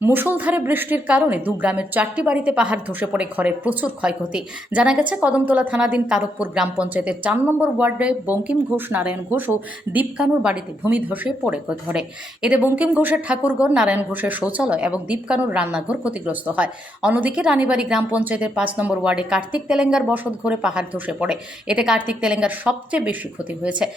মুষলধারে বৃষ্টির কারণে দু গ্রামের চারটি বাড়িতে পাহাড় ধসে পড়ে ঘরের প্রচুর ক্ষয়ক্ষতি। জানা গেছে, কদমতলা থানাধীন তারকপুর গ্রাম পঞ্চায়েতের চার নম্বর ওয়ার্ডে বঙ্কিম ঘোষ, নারায়ণ ঘোষ ও দীপকানুর বাড়িতে ভূমি ধসে পড়ে ধরে। এতে বঙ্কিম ঘোষের ঠাকুরঘর নারায়ণ ঘোষের শৌচালয় এবং দীপকানুর রান্নাঘর ক্ষতিগ্রস্ত হয়। অন্যদিকে, রানীবাড়ি গ্রাম পঞ্চায়েতের পাঁচ নম্বর ওয়ার্ডে কার্তিক তেলেঙ্গার বসত ঘরে পাহাড় ধসে পড়ে। এতে কার্তিক তেলেঙ্গার সবচেয়ে বেশি ক্ষতি হয়েছে।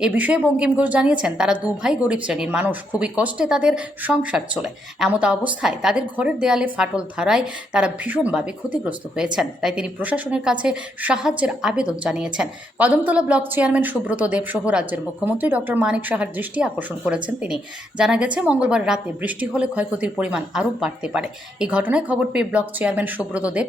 এ বিষয়ে বঙ্কিম ঘোষ জানিয়েছেন, তারা দু ভাই গরিব শ্রেণির মানুষ। খুবই কষ্টে তাদের সংসার চলে। এমত অবস্থায় তাদের ঘরের দেয়ালে ফাটল ধারায় তারা ভীষণভাবে ক্ষতিগ্রস্ত হয়েছেন। তাই তিনি প্রশাসনের কাছে সাহায্যের আবেদন জানিয়েছেন। কদমতলা ব্লক চেয়ারম্যান সুব্রত দেব সহ রাজ্যের মুখ্যমন্ত্রী ডক্টর মানিক সাহার দৃষ্টি আকর্ষণ করেছেন তিনি। জানা গেছে, মঙ্গলবার রাতে বৃষ্টি হলে ক্ষয়ক্ষতির পরিমাণ আরও বাড়তে পারে। এই ঘটনায় খবর পেয়ে ব্লক চেয়ারম্যান সুব্রত দেব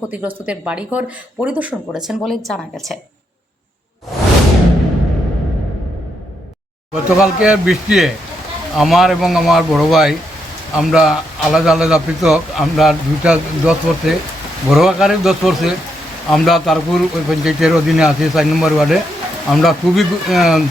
ক্ষতিগ্রস্তদের বাড়িঘর পরিদর্শন করেছেন বলে জানা গেছে। গতকালকে বৃষ্টি আমার এবং আমার বড় ভাই আমরা আলাদা আলাদা পৃথক, আমরা দুইটা দশ পড়ছে, বড় দশ পড়ছে। আমরা তারপুর ওই পঞ্চায়েতের অধীনে আছি, চার নম্বর ওয়ার্ডে। আমরা খুবই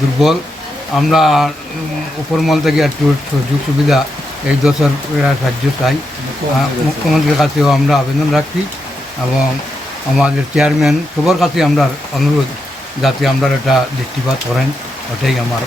দুর্বল। আমরা উপরমল থেকে একটু সুযোগ সুবিধা এই দশের সাহায্য চাই। মুখ্যমন্ত্রীর কাছেও আমরা আবেদন রাখছি এবং আমাদের চেয়ারম্যান সবার কাছে আমরা অনুরোধ যাতে আমরা এটা দৃষ্টিপাত করেন, ওটাই আমার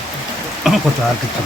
কথা আর কিছু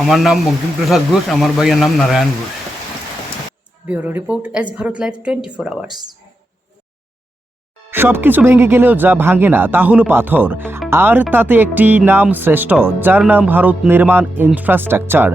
আমার নাম বঙ্কিম প্রসাদ ঘোষ আমার ভাইয়ের নাম Narayan Ghosh. Bureau report S Bharat live twenty four hours. সবকিছু ভেঙে গেলেও যা ভাঙে না তা হলো পাথর। আর তাতে একটি নাম শ্রেষ্ঠ যার নাম ভারত নির্মাণ ইনফ্রাস্ট্রাকচার।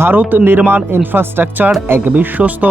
ভারত নির্মাণ ইনফ্রাস্ট্রাকচার এক বিশ্বস্ত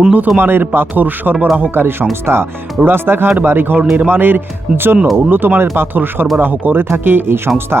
উন্নত মানের পাথর সরবরাহকারী সংস্থা। রাস্তাঘাট বাড়িঘর নির্মাণের জন্য উন্নত মানের পাথর সরবরাহ করে থাকে এই সংস্থা।